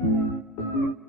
Alright guys,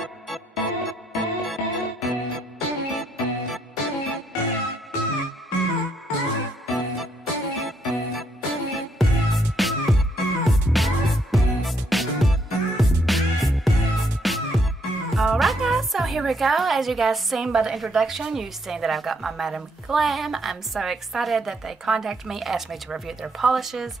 here we go. As you guys seen by the introduction, you've seen that I've got my Madam Glam. I'm so excited that they contacted me, asked me to review their polishes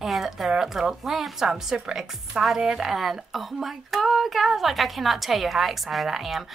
and their little lamp. So I'm super excited and oh my god guys, like I cannot tell you how excited I am.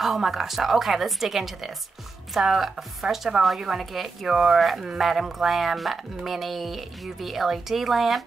Oh my gosh, so okay, let's dig into this. So first of all, you're going to get your Madam Glam mini UV LED lamp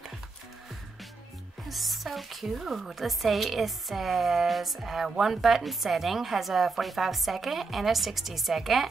so cute. Let's see, it says uh, one button setting has a 45 second and a 60 second.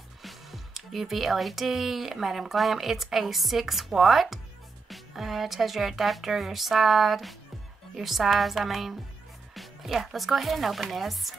UV LED, Madam Glam, it's a 6 watt. Uh, it tells your adapter, your side, your size, I mean. But yeah, let's go ahead and open this.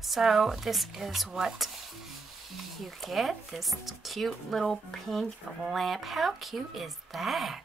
So this is what you get, this cute little pink lamp. How cute is that?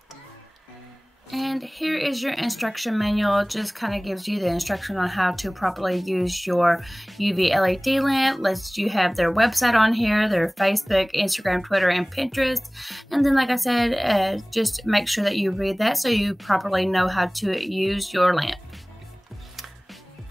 And here is your instruction manual. It just kind of gives you the instruction on how to properly use your UV LED lamp. Lets you have their website on here, their Facebook, Instagram, Twitter, and Pinterest. And then, like I said, uh, just make sure that you read that so you properly know how to use your lamp.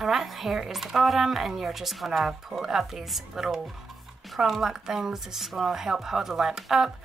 Alright, here is the bottom, and you're just to pull out these little prong-like things. This is to help hold the lamp up.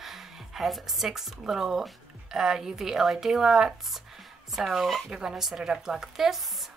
Has six little uh, UV LED lights. So you're going to set it up like this.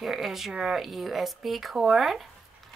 Here is your USB cord.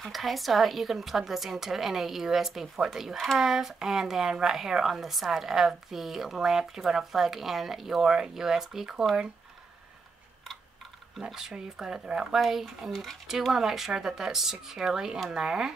Okay, so you can plug this into any USB port that you have. And then right here on the side of the lamp, you're going to plug in your USB cord. Make sure you've got it the right way. And you do want to make sure that that's securely in there.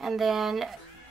And then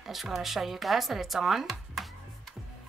I just want to show you guys that it's on.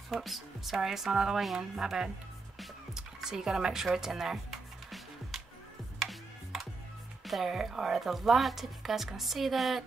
Whoops, sorry, it's not all the way in, my bad. So you gotta make sure it's in there. There are the lights, if you guys can see that.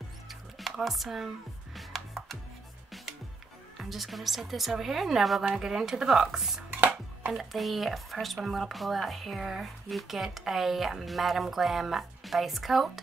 It's totally awesome. I'm just gonna set this over here, and now we're gonna get into the box. And the first one I'm gonna pull out here, you get a Madam Glam base coat.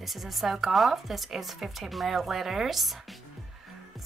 This is a soak off. This is 15 milliliters.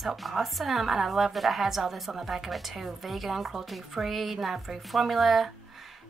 So awesome. And I love that it has all this on the back of it too. Vegan, cruelty free, nut free formula.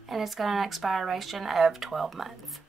And it's got an expiration of 12 months.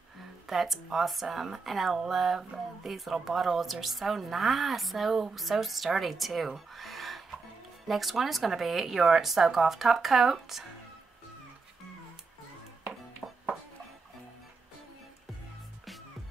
That's awesome. And I love these little bottles. They're so nice. So, so sturdy too. Next one is going to be your soak off top coat.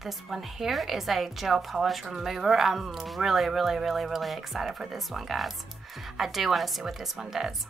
This one here is a gel polish remover. I'm really, really, really, really excited for this one, guys. I do want to see what this one does.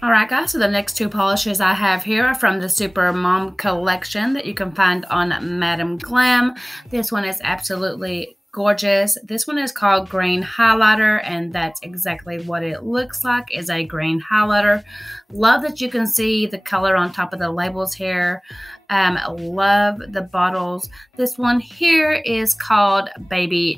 Alright guys, so the next two polishes I have here are from the Super Mom collection that you can find on Madam Glam. This one is absolutely gorgeous. This one is called Green Highlighter, and that's exactly what it looks like is a green highlighter. Love that you can see the color on top of the labels here. Um, love the bottles. This one here is called Baby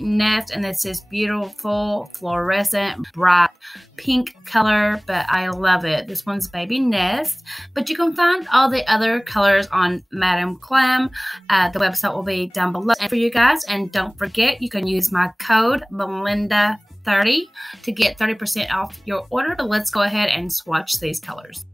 Nest, and it's this is beautiful, fluorescent, bright pink color, but I love it. This one's Baby Nest, but you can find all the other colors on Madam Glam. Uh, the website will be down below for you guys, and don't forget, you can use my code Melinda 30 to get 30% off your order. But let's go ahead and swatch these colors.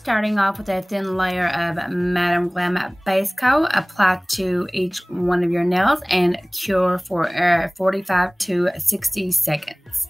Starting off with a thin layer of Madam Glam base coat, apply to each one of your nails and cure for uh, 45 to 60 seconds.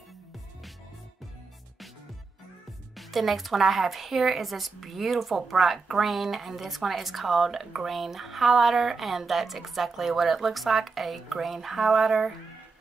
The next one I have here is this beautiful bright green and this one is called green highlighter and that's exactly what it looks like, a green highlighter.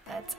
That's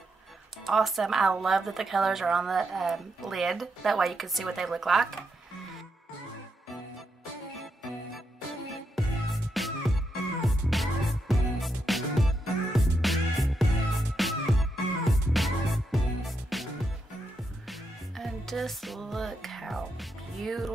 awesome. I love that the colors are on the um, lid. That way you can see what they look like.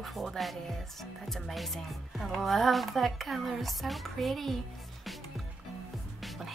Beautiful that is. That's amazing. I love that color. It's so pretty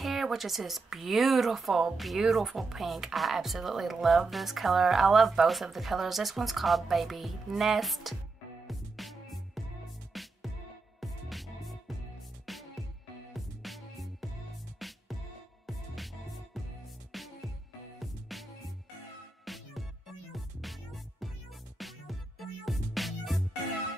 here, which is this beautiful, beautiful pink. I absolutely love this color. I love both of the colors. This one's called Baby Nest.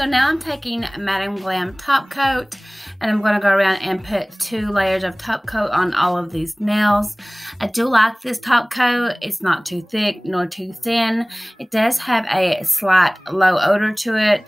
So now I'm taking Madam Glam top coat and I'm going to go around and put two layers of top coat on all of these nails. I do like this top coat. It's not too thick nor too thin. It does have a slight low odor to it.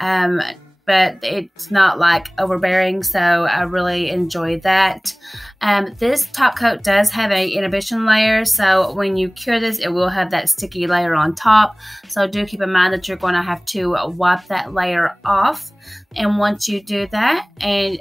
Um, but it's not like overbearing, so I really enjoy that. Um, this top coat does have a inhibition layer, so when you cure this, it will have that sticky layer on top. So do keep in mind that you're going to have to wipe that layer off. And once you do that, and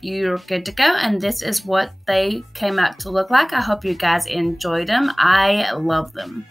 you're good to go and this is what they came out to look like i hope you guys enjoyed them i love them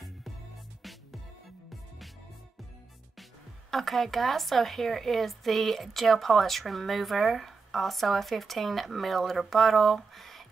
Okay guys, so here is the gel polish remover, also a 15 milliliter bottle.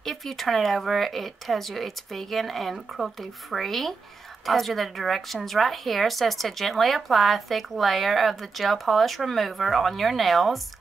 if you turn it over, it tells you it's vegan and cruelty free. Tells you the directions right here. It says to gently apply a thick layer of the gel polish remover on your nails.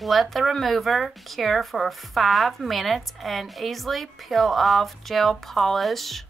Let the remover cure for five minutes and easily peel off gel polish.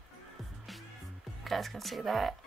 You guys can see that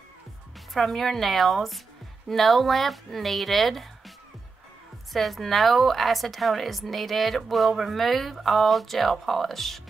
from your nails. No lamp needed. Says no acetone is needed. Will remove all gel polish.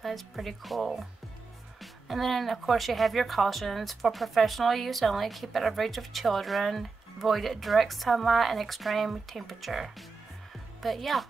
That's pretty cool. And then, of course, you have your cautions for professional use only. Keep out of reach of children. Avoid direct sunlight and extreme temperature. But yeah,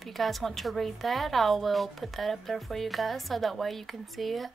if you guys want to read that, I will put that up there for you guys so that way you can see it.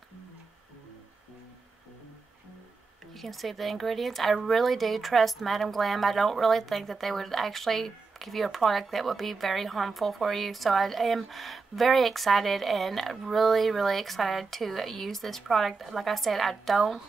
You can see the ingredients. I really do trust Madam Glam. I don't really think that they would actually give you a product that would be very harmful for you. So I am very excited and really, really excited to use this product. Like I said, I don't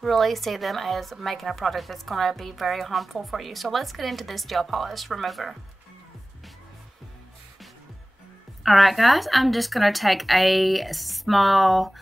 really see them as making a product that's going to be very harmful for you. So let's get into this gel polish remover. Alright guys, I'm just going to take a small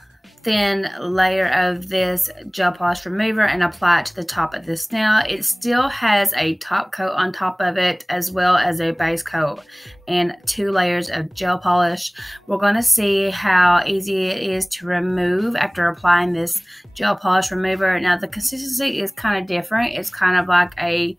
thin layer of this gel polish remover and apply it to the top of this nail. It still has a top coat on top of it as well as a base coat and two layers of gel polish. We're going to see how easy it is to remove after applying this gel polish remover. Now the consistency is kind of different. It's kind of like a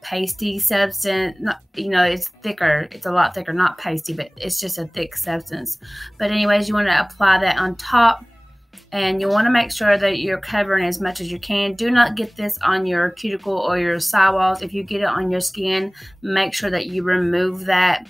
pasty substance. Not, you know, it's thicker. It's a lot thicker, not pasty, but it's just a thick substance. But anyways, you want to apply that on top and you want to make sure that you're covering as much as you can. Do not get this on your cuticle or your sidewalls. If you get it on your skin, make sure that you remove that.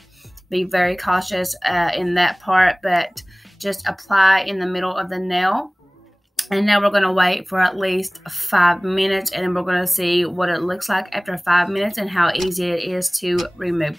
Be very cautious uh, in that part, but just apply in the middle of the nail. And now we're going to wait for at least five minutes and then we're going to see what it looks like after five minutes and how easy it is to remove.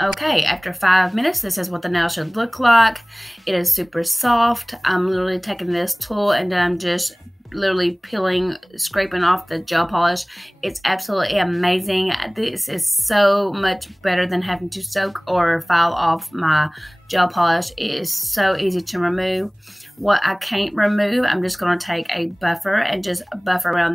Okay, after five minutes, this is what the nail should look like. It is super soft. I'm literally taking this tool and I'm just literally peeling, scraping off the gel polish. It's absolutely amazing. This is so much better than having to soak or file off my gel polish. It is so easy to remove. What I can't remove, I'm just going to take a buffer and just buffer around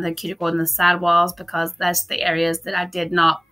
the cuticle and the sidewalls because that's the areas that I did not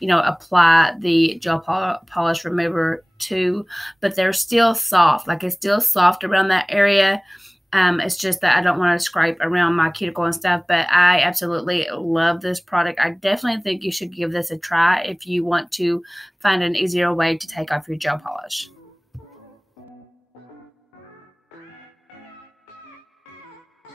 you know, apply the gel polish remover to, but they're still soft. Like it's still soft around that area. Um, it's just that I don't want to scrape around my cuticle and stuff, but I absolutely love this product. I definitely think you should give this a try if you want to find an easier way to take off your gel polish.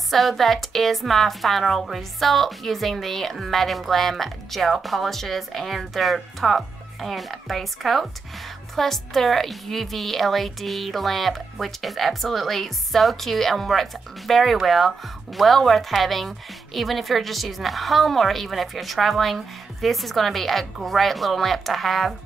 So that is my final result using the Madam Glam gel polishes and their top and base coat plus their UV LED lamp which is absolutely so cute and works very well well worth having. Even if you're just using at home or even if you're traveling this is going to be a great little lamp to have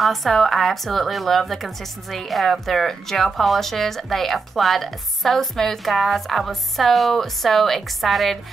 also, I absolutely love the consistency of their gel polishes. They applied so smooth, guys. I was so, so excited.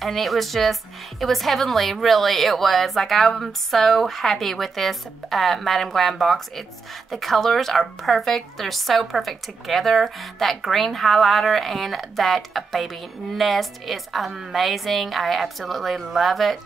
And it was just, it was heavenly, really. It was. Like, I'm so happy with this uh, Madam Glam box. It's The colors are perfect. They're so perfect together. That green highlighter and that baby nest is amazing. I absolutely love it.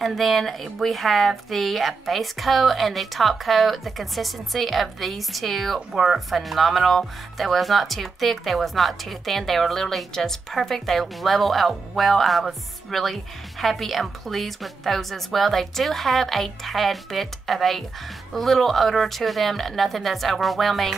And then we have the base coat and the top coat. The consistency of these two were phenomenal. They was not too thick, they was not too thin. They were literally just perfect. They level out well. I was really happy and pleased with those as well. They do have a tad bit of a little odor to them, nothing that's overwhelming.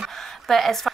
But as far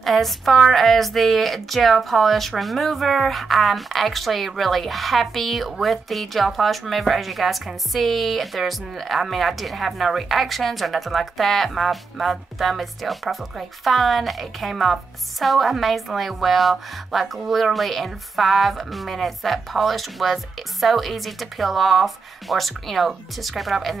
as far as the gel polish remover, I'm actually really happy with the gel polish remover. As you guys can see, there's, I mean, I didn't have no reactions or nothing like that. My, my thumb is still perfectly fine. It came off so amazingly well, like literally in five minutes. That polish was so easy to peel off or, you know, to scrape it off and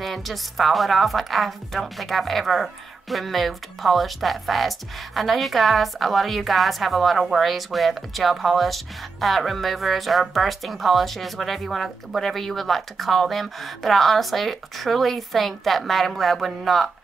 then just file it off. Like I don't think I've ever removed polish that fast. I know you guys, a lot of you guys have a lot of worries with gel polish uh, removers or bursting polishes, whatever you want to, whatever you would like to call them. But I honestly, truly think that Madam Glam would not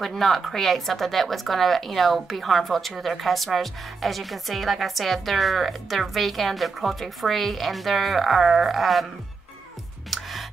would not create something that was going to you know be harmful to their customers as you can see like i said they're they're vegan they're cruelty free and there are um,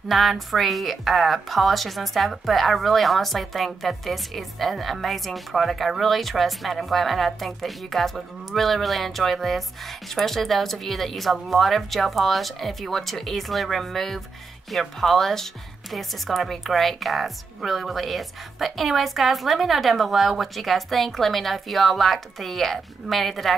9-free uh, polishes and stuff but I really honestly think that this is an amazing product. I really trust Madam Glam and I think that you guys would really really enjoy this especially those of you that use a lot of gel polish. And if you want to easily remove your polish this is to be great guys. Really really is. But anyways guys let me know down below what you guys think. Let me know if you all liked the uh, mani that I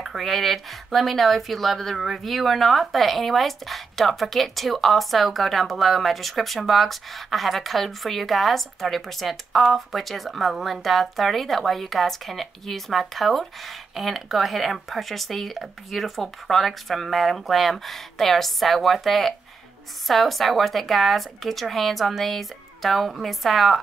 created. Let me know if you loved the review or not. But anyways don't forget to also go down below in my description box. I have a code for you guys 30% off which is Melinda30 that way you guys can use my code and go ahead and purchase these beautiful products from Madam Glam. They are so worth it so, so worth it, guys. Get your hands on these. Don't miss out.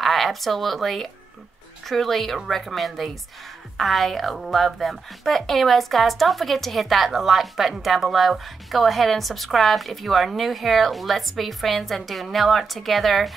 I absolutely, truly recommend these. I love them. But anyways, guys, don't forget to hit that like button down below. Go ahead and subscribe if you are new here. Let's be friends and do nail art together.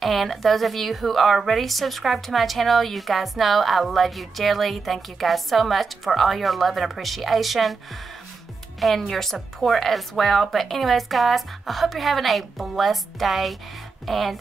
And those of you who are already subscribed to my channel, you guys know I love you dearly. Thank you guys so much for all your love and appreciation and your support as well. But anyways, guys, I hope you're having a blessed day and